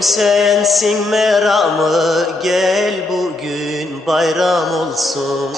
sensin meramı Gel bugün bayram olsun.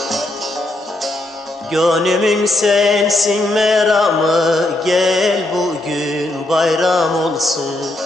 Gönlümün sensin meramı Gel bugün bayram olsun.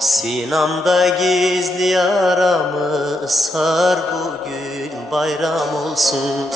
Sinamda gizli yaramı Sar bugün bayram olsun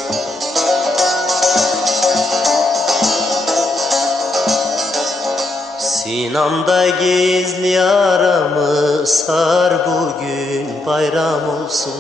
Sinamda gizli yaramı sar bugün bayram olsun.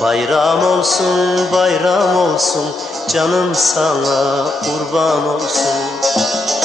Bayram olsun bayram olsun canım sana kurban olsun